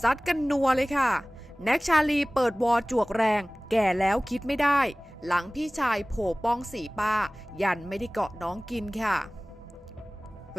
ซัดกันนัวเลยค่ะ แน็กชาลีเปิดวอจวกแรง แก่แล้วคิดไม่ได้ หลังพี่ชายโผป้องสีป้า ยันไม่ได้เกาะน้องกินค่ะ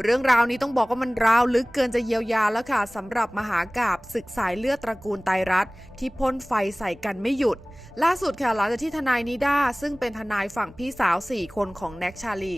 เรื่องราวนี้ต้องบอกว่ามันราวลึกเกินจะเยียวยาแล้วค่ะสำหรับมหากาบศึกสายเลือดตระกูลไตรัตที่พ่นไฟใส่กันไม่หยุด ล่าสุดค่ะหลังจากที่ทนายนิด้าซึ่งเป็นทนายฝั่งพี่สาว 4 คนของแน็กชาลี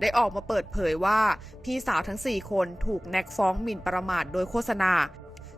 ได้ออกมาเปิดเผยว่า พี่สาวทั้ง 4 คนถูกแน็กฟ้องหมิ่นประมาทโดยโฆษณา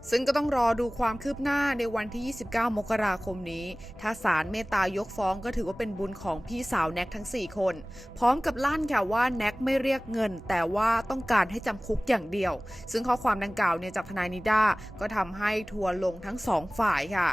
ซึ่งก็ต้องรอดูความคืบหน้าในวันที่ 29 มกราคมนี้ ถ้าศาลเมตายกฟ้องก็ถือว่าเป็นบุญของพี่สาวแน็กทั้ง 4 คน พร้อมกับลั่นค่ะว่าแน็กไม่เรียกเงิน แต่ว่าต้องการให้จำคุกอย่างเดียว ซึ่งข้อความดังกล่าวเนี่ยจากทนายนิด้าก็ทำให้ทัวร์ลงทั้งสองฝ่ายค่ะ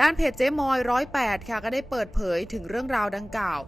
ด้านเพจเจ๊มอยร้อยแปดค่ะก็ได้เปิดเผยถึงเรื่องราวดังกล่าว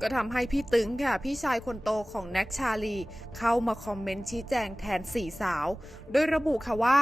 ก็ทำให้พี่ตึงค่ะ พี่ชายคนโตของแน็กชาลี เข้ามาคอมเมนต์ชี้แจงแทนสี่สาว โดยระบุค่ะว่า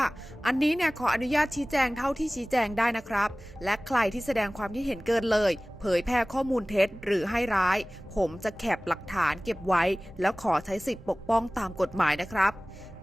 อันนี้เนี่ยขออนุญาตชี้แจงเท่าที่ชี้แจงได้นะครับ และใครที่แสดงความที่เห็นเกินเลย เผยแพร่ข้อมูลเท็จหรือให้ร้าย ผมจะแคปหลักฐานเก็บไว้ แล้วขอใช้สิทธิ์ปกป้องตามกฎหมายนะครับ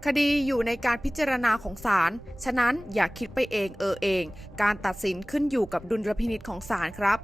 คดีอยู่ในการพิจารณาของศาล ฉะนั้นอย่าคิดไปเองเออเอง การตัดสินขึ้นอยู่กับดุลพินิจของศาลครับ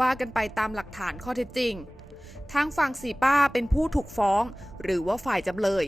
ว่ากันไปตามหลักฐานข้อเท็จจริง ทางฝั่งสีป้าเป็นผู้ถูกฟ้อง หรือว่าฝ่ายจำเลย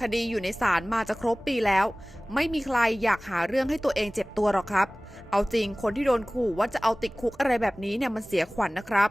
คดีอยู่ในศาลมาจะครบปีแล้ว ไม่มีใครอยากหาเรื่องให้ตัวเองเจ็บตัวหรอกครับ เอาจริงคนที่โดนขู่ว่าจะเอาติดคุกอะไรแบบนี้เนี่ยมันเสียขวัญนนะครับ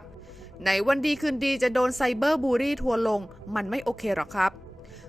ไหนวันดีคืนดีจะโดนไซเบอร์บูรี่ทัวลง มันไม่โอเคหรอกครับ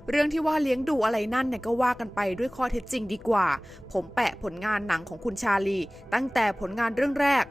เรื่องที่ว่าเลี้ยงดูอะไรนั่นเนี่ยก็ว่ากันไปด้วยข้อเท็จจริงดีกว่า ผมแปะผลงานหนังของคุณชาลี ตั้งแต่ผลงานเรื่องแรก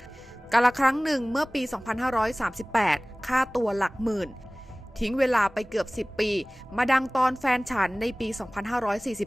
กาละครั้งหนึ่งเมื่อปี 2538 ค่าตัวหลักหมื่น ทิ้งเวลาไปเกือบ 10 ปี มาดังตอนแฟนฉันในปี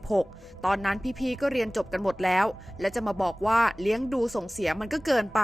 2546 ตอนนั้นพี่ๆก็เรียนจบกันหมดแล้ว และจะมาบอกว่าเลี้ยงดูส่งเสียมันก็เกินไป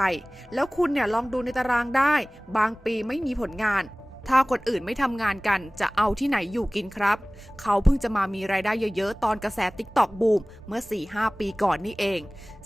แล้วคุณเนี่ยลองดูในตารางได้ บางปีไม่มีผลงาน ถ้าคนอื่นไม่ทำงานกันจะเอาที่ไหนอยู่กินครับ เขาเพิ่งจะมามีรายได้เยอะๆ ตอนกระแสติ๊กต็อกบูมเมื่อ 4-5 ปีก่อนนี่เอง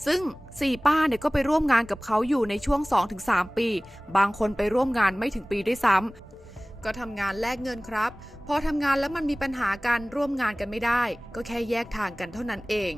ซึ่ง 4 ป้าเนี่ยก็ไปร่วมงานกับเขาอยู่ในช่วง 2-3 ปี บางคนไปร่วมงานไม่ถึงปีด้วยซ้ำก็ทำงานแลกเงินครับ พอทำงานแล้วมันมีปัญหาการร่วมงานกันไม่ได้ ก็แค่แยกทางกันเท่านั้นเอง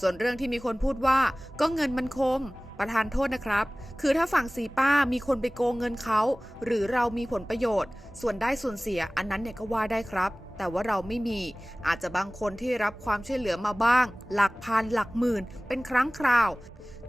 ส่วนเรื่องที่มีคนพูดว่าก็เงินมันคม ประธานโทษนะครับ คือถ้าฝั่งสีป้ามีคนไปโกงเงินเขา หรือเรามีผลประโยชน์ ส่วนได้ส่วนเสียอันนั้นเนี่ยก็ว่าได้ครับ แต่ว่าเราไม่มี อาจจะบางคนที่รับความช่วยเหลือมาบ้าง หลักพันหลักหมื่น เป็นครั้งคราว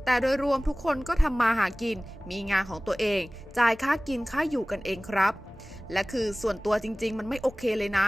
แต่โดยรวมทุกคนก็ทำมาหากิน มีงานของตัวเอง จ่ายค่ากินค่าอยู่กันเองครับ และคือส่วนตัวจริง ๆ มันไม่โอเคเลยนะ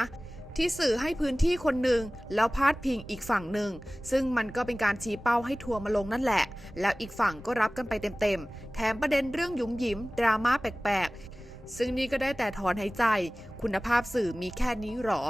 ที่สื่อให้พื้นที่คนหนึ่งแล้วพาดพิงอีกฝั่งหนึ่ง ซึ่งมันก็เป็นการชี้เป้าให้ทัวร์มาลงนั่นแหละ แล้วอีกฝั่งก็รับกันไปเต็มๆ แถมประเด็นเรื่องหยุมหยิมดราม่าแปลกๆ ซึ่งนี่ก็ได้แต่ถอนหายใจ คุณภาพสื่อมีแค่นี้หรอ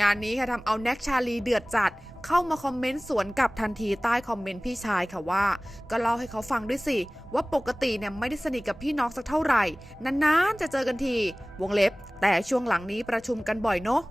งานนี้ค่ะทำเอาแน็กชาลีเดือดจัดเข้ามาคอมเมนต์สวนกลับทันทีใต้คอมเมนต์พี่ชายค่ะว่า ก็เล่าให้เขาฟังด้วยสิ ว่าปกติเนี่ยไม่ได้สนิทกับพี่น้องสักเท่าไหร่ นานๆจะเจอกันที วงเล็บ แต่ช่วงหลังนี้ประชุมกันบ่อยเนาะ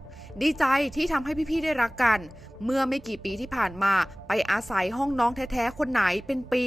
ดีใจที่ทำให้พี่ๆได้รักกัน เมื่อไม่กี่ปีที่ผ่านมาไปอาศัยห้องน้องแท้ๆคนไหนเป็นปี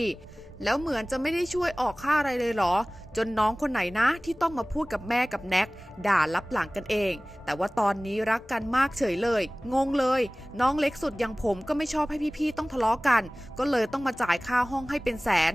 แล้วเหมือนจะไม่ได้ช่วยออกค่าอะไรเลยเหรอ จนน้องคนไหนนะที่ต้องมาพูดกับแม่กับแน็กด่ารับหลังกันเอง แต่ว่าตอนนี้รักกันมากเฉยเลย งงเลย น้องเล็กสุดอย่างผมก็ไม่ชอบให้พี่ๆต้องทะเลาะกัน ก็เลยต้องมาจ่ายค่าห้องให้เป็นแสน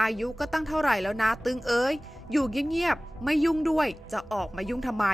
อายุก็ตั้งเท่าไหร่แล้วนะ ตึงเอ้ย อยู่เงียบๆไม่ยุ่งด้วยจะออกมายุ่งทำไม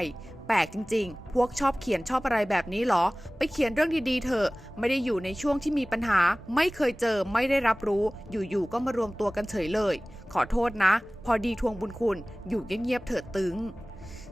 ปลกจริง ๆ พวกชอบเขียนชอบอะไรแบบนี้เหรอ ไปเขียนเรื่องดีๆเถอะ ไม่ได้อยู่ในช่วงที่มีปัญหา ไม่เคยเจอ ไม่ได้รับรู้ อยู่ๆ ก็มารวมตัวกันเฉยเลย ขอโทษนะ พอดีทวงบุญคุณ อยู่เงียบๆ เถิดตึง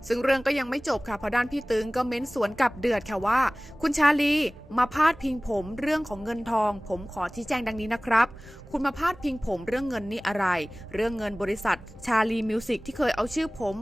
ซึ่งเรื่องก็ยังไม่จบค่ะเพราะด้านพี่ตึงก็เม้นสวนกับเดือดค่ะว่า คุณชาลีมาพาดพิงผมเรื่องของเงินทอง ผมขอชี้แจงดังนี้นะครับ คุณมาพาดพิงผมเรื่องเงินนี่อะไร เรื่องเงินบริษัทชาลีมิวสิกที่เคยเอาชื่อผม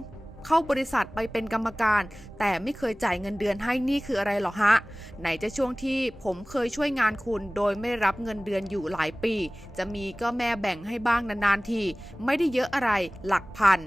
เข้าบริษัทไปเป็นกรรมการ แต่ไม่เคยจ่ายเงินเดือนให้นี่คืออะไรหรอฮะ ไหนจะช่วงที่ผมเคยช่วยงานคุณ โดยไม่รับเงินเดือนอยู่หลายปี จะมีก็แม่แบ่งให้บ้างนานๆที ไม่ได้เยอะอะไรหลักพัน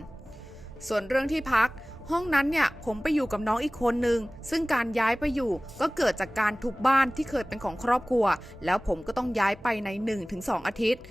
ส่วนเรื่องที่พักห้องนั้นเนี่ยผมไปอยู่กับน้องอีกคนนึง ซึ่งการย้ายไปอยู่ก็เกิดจากการทุบบ้านที่เคยเป็นของครอบครัว แล้วผมก็ต้องย้ายไปใน 1-2 อาทิตย์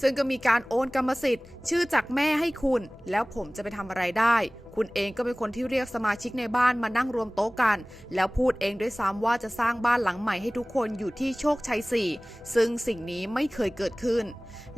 ซึ่งก็มีการโอนกรรมสิทธิ์ ชื่อจากแม่ให้คุณ แล้วผมจะไปทำอะไรได้ คุณเองก็เป็นคนที่เรียกสมาชิกในบ้านมานั่งรวมโต๊ะกัน แล้วพูดเองด้วยซ้ำว่าจะสร้างบ้านหลังใหม่ให้ทุกคนอยู่ที่โชคชัย 4 ซึ่งสิ่งนี้ไม่เคยเกิดขึ้น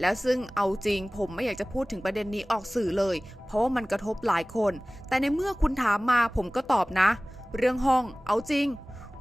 แล้วซึ่งเอาจริงผมไม่อยากจะพูดถึงประเด็นนี้ออกสื่อเลย เพราะว่ามันกระทบหลายคน แต่ในเมื่อคุณถามมาผมก็ตอบนะ เรื่องห้องเอาจริง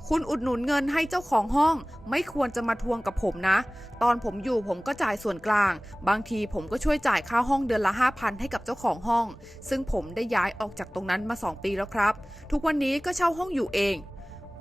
คุณอุดหนุนเงินให้เจ้าของห้อง ไม่ควรจะมาทวงกับผมนะ ตอนผมอยู่ผมก็จ่ายส่วนกลาง บางทีผมก็ช่วยจ่ายค่าห้องเดือนละ 5,000 ให้กับเจ้าของห้อง ซึ่งผมได้ย้ายออกจากตรงนั้นมา 2 ปีแล้วครับ ทุกวันนี้ก็เช่าห้องอยู่เอง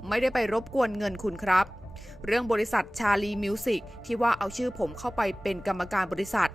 ไม่ได้ไปรบกวนเงินคุณครับ เรื่องบริษัทชาลีมิวสิกที่ว่าเอาชื่อผมเข้าไปเป็นกรรมการบริษัท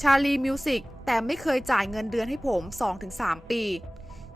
ชาลีมิวสิกแต่ไม่เคยจ่ายเงินเดือนให้ผม 2-3 ปี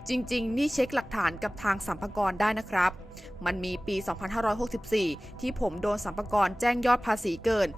จริง ๆ นี่เช็คหลักฐานกับทางสัมภากรได้นะครับ มันมีปี 2564 ที่ผมโดนสัมภากรแจ้งยอดภาษีเกิน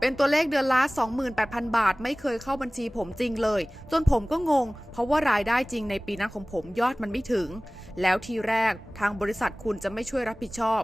เป็นตัวเลขเดือนละ 28,000 บาท ไม่เคยเข้าบัญชีผมจริงเลย จนผมก็งง เพราะว่ารายได้จริงในปีนั้นของผมยอดมันไม่ถึง แล้วทีแรกทางบริษัทคุณจะไม่ช่วยรับผิดชอบ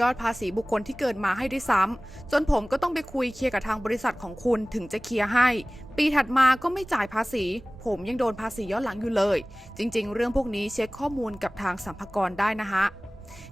ยอดภาษีบุคคลที่เกินมาให้ด้วยซ้ำจนผมก็ต้องไปคุยเคลียร์กับทางบริษัทของคุณถึงจะเคลียร์ให้ ปีถัดมาก็ไม่จ่ายภาษี ผมยังโดนภาษีย้อนหลังอยู่เลย จริง ๆ เรื่องพวกนี้เช็คข้อมูลกับทางสัมภากรได้นะฮะ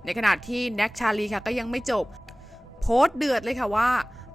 ในขณะที่แน็กชาลีค่ะก็ยังไม่จบ โพสต์เดือดเลยค่ะว่า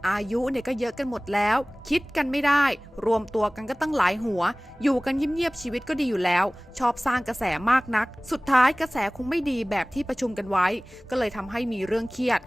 อายุเนี่ยก็เยอะกันหมดแล้ว คิดกันไม่ได้ รวมตัวกันก็ตั้งหลายหัว อยู่กันเงียบๆชีวิตก็ดีอยู่แล้ว ชอบสร้างกระแสมากนัก สุดท้ายกระแสคงไม่ดีแบบที่ประชุมกันไว้ ก็เลยทำให้มีเรื่องเครียด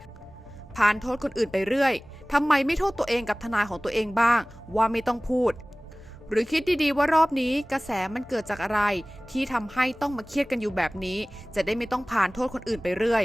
ผ่านโทษคนอื่นไปเรื่อยทำไมไม่โทษตัวเองกับทนายของตัวเองบ้าง ว่าไม่ต้องพูด หรือคิดดีๆว่ารอบนี้กระแสมันเกิดจากอะไร ที่ทำให้ต้องมาเครียดกันอยู่แบบนี้ จะได้ไม่ต้องผ่านโทษคนอื่นไปเรื่อย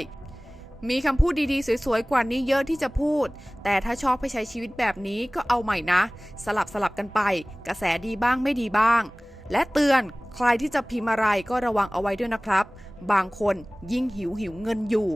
มีคำพูดดีๆ สวยๆ กว่านี้เยอะที่จะพูด แต่ถ้าชอบไปใช้ชีวิตแบบนี้ก็เอาใหม่นะ สลับสลับกันไป กระแสดีบ้างไม่ดีบ้าง และเตือนใครที่จะพิมพ์อะไรก็ระวังเอาไว้ด้วยนะครับ บางคนยิ่งหิวหิวเงินอยู่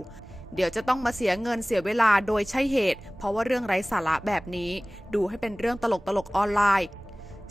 เดี๋ยวจะต้องมาเสียเงินเสียเวลาโดยใช่เหตุ เพราะว่าเรื่องไร้สาระแบบนี้ ดูให้เป็นเรื่องตลกตลกออนไลน์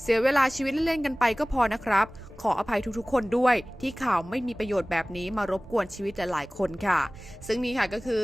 เสียเวลาชีวิตเล่นๆกันไปก็พอนะครับ ขออภัยทุกๆ คนด้วย ที่ข่าวไม่มีประโยชน์แบบนี้มารบกวนชีวิตหลายๆคนค่ะ ซึ่งนี่ค่ะก็คือ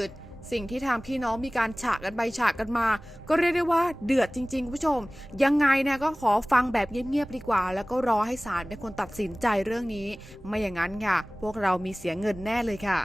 สิ่งที่ทางพี่น้องมีการฉากกันไปฉากกันมา ก็เรียกได้ว่าเดือดจริงๆคุณผู้ชม ยังไงเนี่ยก็ขอฟังแบบเงียบๆดีกว่า แล้วก็รอให้ศาลเป็นคนตัดสินใจเรื่องนี้ ไม่อย่างนั้นค่ะ พวกเรามีเสียเงินแน่เลยค่ะ